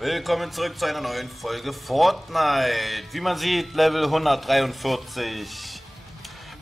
Willkommen zurück zu einer neuen Folge Fortnite. Wie man sieht, Level 143.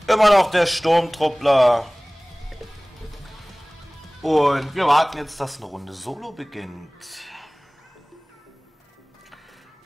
Immer noch der Sturmtruppler. Und wir warten jetzt, dass eine Runde Solo beginnt.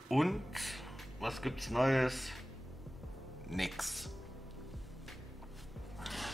Und was gibt's Neues? Nix.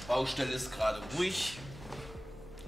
Baustelle ist gerade ruhig.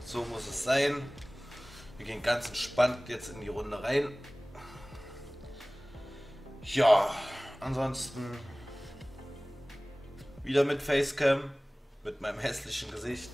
So muss es sein. Wir gehen ganz entspannt jetzt in die Runde rein. Ja, ansonsten wieder mit Facecam, mit meinem hässlichen Gesicht.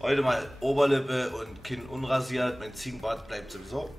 Heute mal Oberlippe und Kinn unrasiert, mein Ziegenbart bleibt sowieso.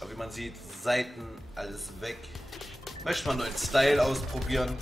Aber wie man sieht, Seiten alles weg. Möchte mal einen neuen Style ausprobieren.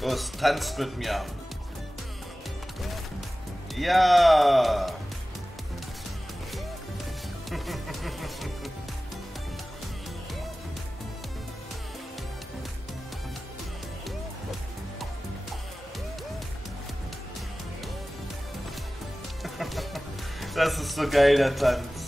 Los, tanzt mit mir. Ja. Das ist so geil, der Tanz.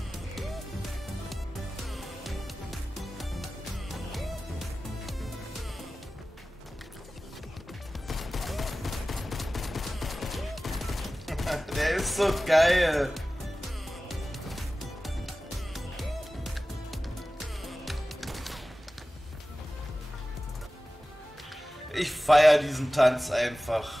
Ich feiere diesen Tanz einfach.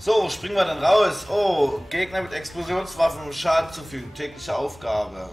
So, springen wir dann raus. Oh, Gegner mit Explosionswaffen um Schaden zufügen. Tägliche Aufgabe.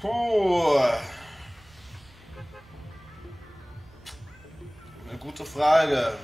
Puh. Eine gute Frage.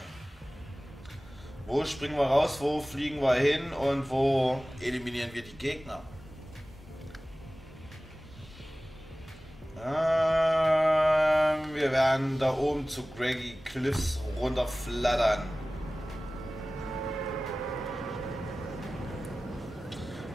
Wo springen wir raus, wo fliegen wir hin und wo eliminieren wir die Gegner? Ähm, wir werden da oben zu Greggy Cliffs runterflattern.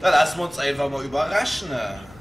Da lassen wir uns einfach mal überraschen. ne?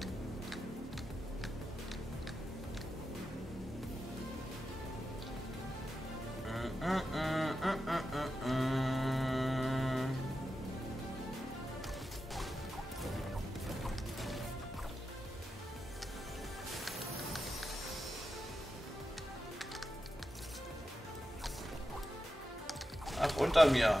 Ach, unter mir.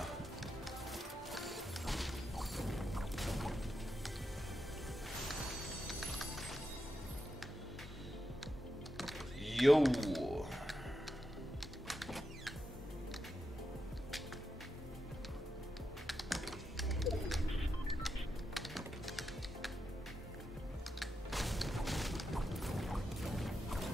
Jo.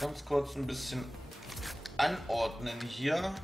Ganz kurz ein bisschen anordnen hier.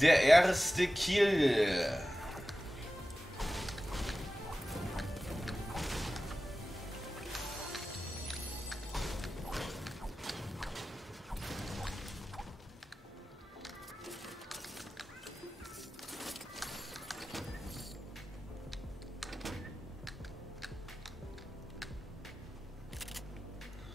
Der erste Kill.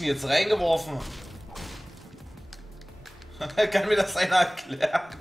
Ihn jetzt reingeworfen? Kann mir das einer erklären?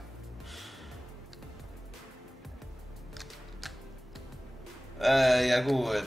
Äh, ja gut.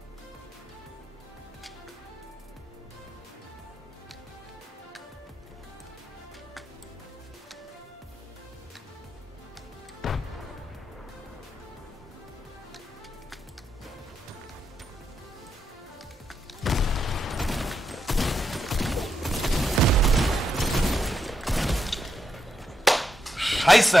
Scheiße!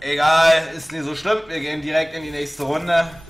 Egal, ist nicht so schlimm. Wir gehen direkt in die nächste Runde.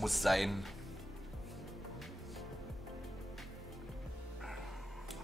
Muss sein.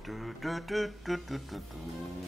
Du, du, du, du, du, du, du.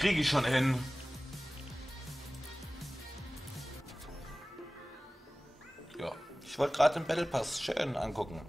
Kriege ich schon hin. Ja, ich wollte gerade den Battle Pass schön angucken.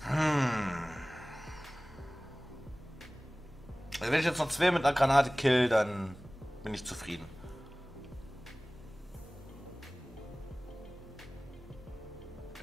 Hm. Also wenn ich jetzt noch zwei mit einer Granate kill, dann bin ich zufrieden.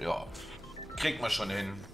Ja, kriegt man schon hin.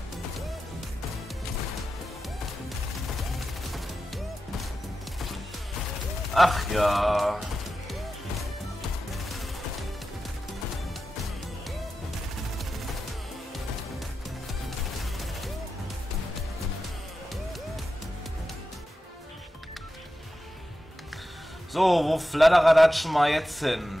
So, wo flatteradatschen wir jetzt hin?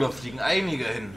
Da fliegen einige hin.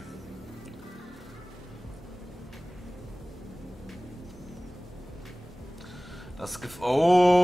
Das Gef Oh,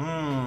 Hmm.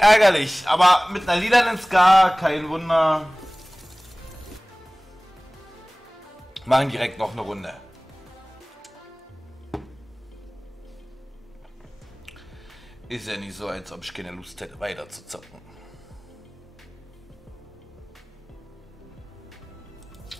Ärgerlich, aber mit einer lilanen Ska, kein Wunder. Machen direkt noch eine Runde. Ist ja nicht so, als ob ich keine Lust hätte, weiter zu zocken.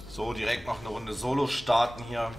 So, direkt noch eine Runde Solo starten hier.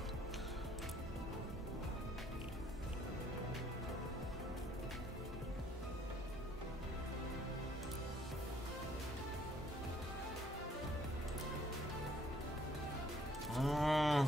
Hm.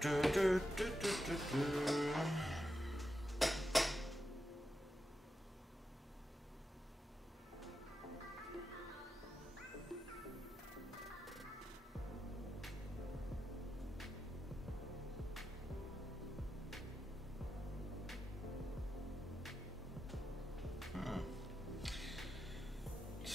Du, du, du.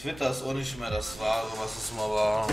Twitter ist auch nicht mehr das Wahre, was es mal war.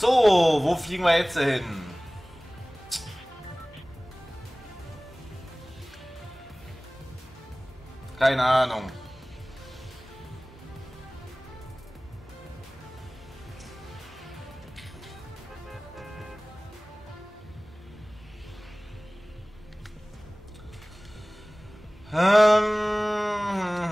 So, wo fliegen wir jetzt hin? Keine Ahnung. Ähm,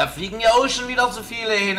Da fliegen ja auch schon wieder zu viele hin.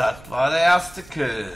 Das war der erste Kill.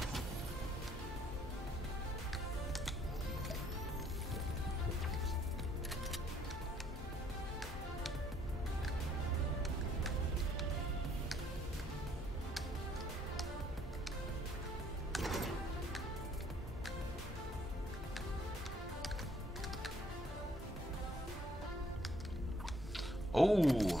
Oh.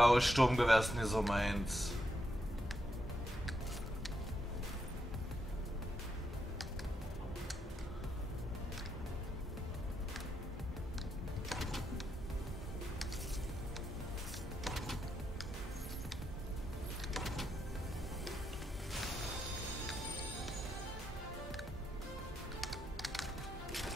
Blaues Sturmgewehr ist nicht so meins.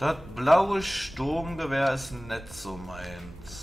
Das blaue Sturmgewehr ist nicht so meins.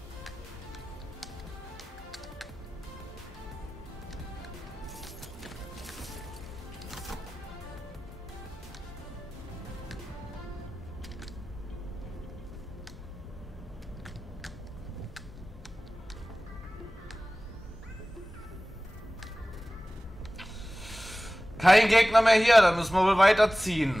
Kein Gegner mehr hier, dann müssen wir wohl weiterziehen.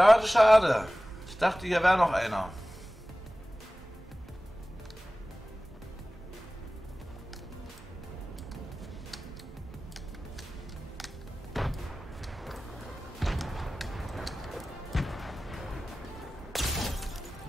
Schade, schade. Ich dachte, hier wäre noch einer.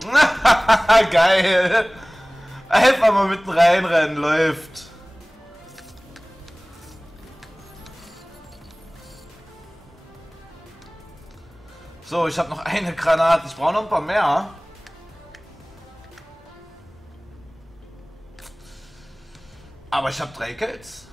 Geil. Einfach mal mitten reinrennen, läuft. So, ich habe noch eine Granate. Ich brauche noch ein paar mehr. Aber ich habe drei Kills.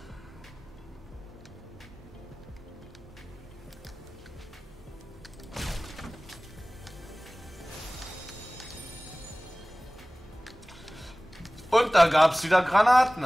Und da gab es wieder Granaten.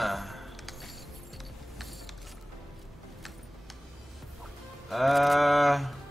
Äh...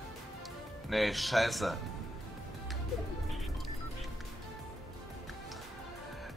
Nee, scheiße.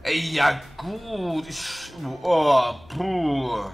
Ey, ja gut. Ich... Oh, puh.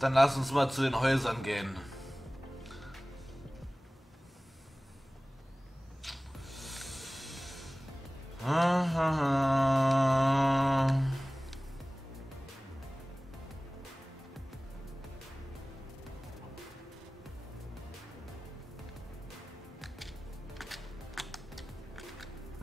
Dann lass uns mal zu den Häusern gehen.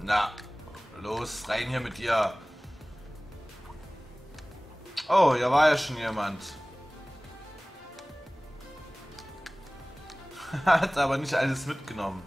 Na, los, rein hier mit dir. Oh, hier war ja schon jemand. Hat aber nicht alles mitgenommen.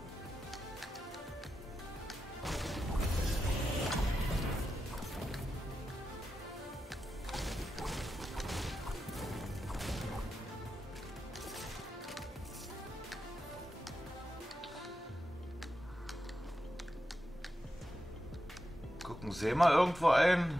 Gucken, sehen wir irgendwo ein?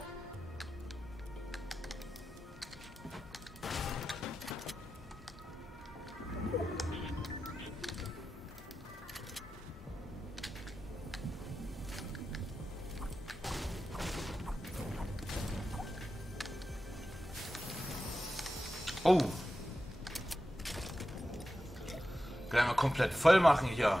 Komplett voll machen hier.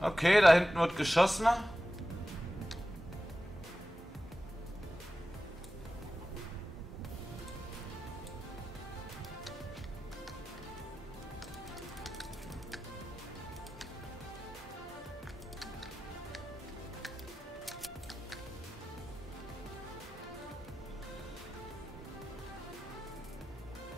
Okay, da hinten wird geschossen.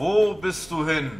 Wo bist du hin?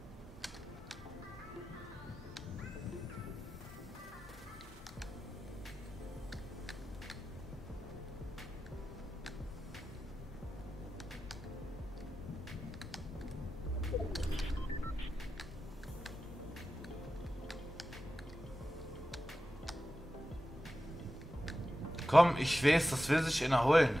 Komm, ich weiß, das will sich einer holen.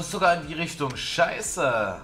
Muss sogar in die Richtung. Scheiße.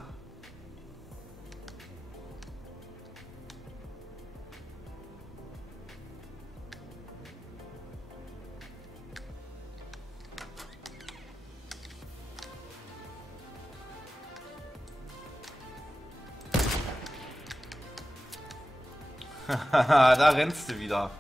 da rennst du wieder.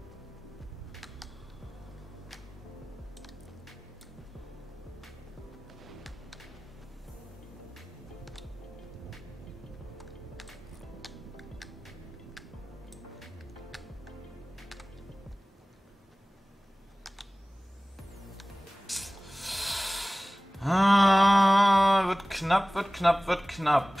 Ah, wird knapp, wird knapp, wird knapp.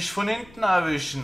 Mich von hinten erwischen.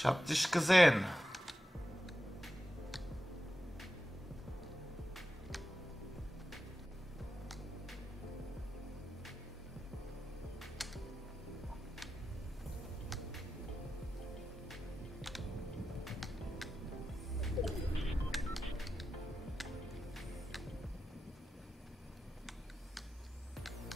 Ich hab dich gesehen.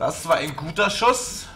Das war ein guter Schuss.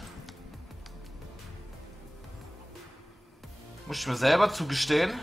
Muss ich mir selber zugestehen.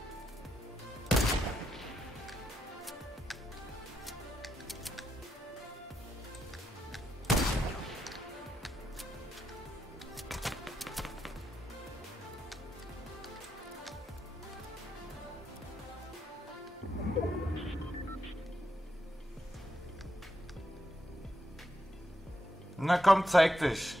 Na komm, zeig dich.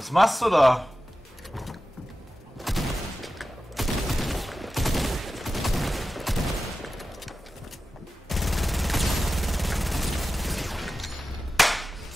Was machst du da?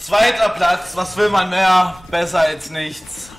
Zweiter Platz, was will man mehr? Besser als nichts.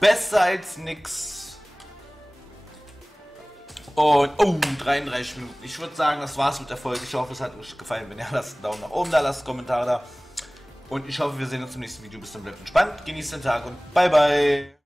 Besser als nix. Und, oh, 33 Minuten. Ich würde sagen, das war's mit der Folge. Ich hoffe, es hat euch gefallen. Wenn ja, lasst einen Daumen nach oben da, lasst Kommentare da. Und ich hoffe, wir sehen uns im nächsten Video. Bis dann, bleibt entspannt, genießt den Tag und bye bye.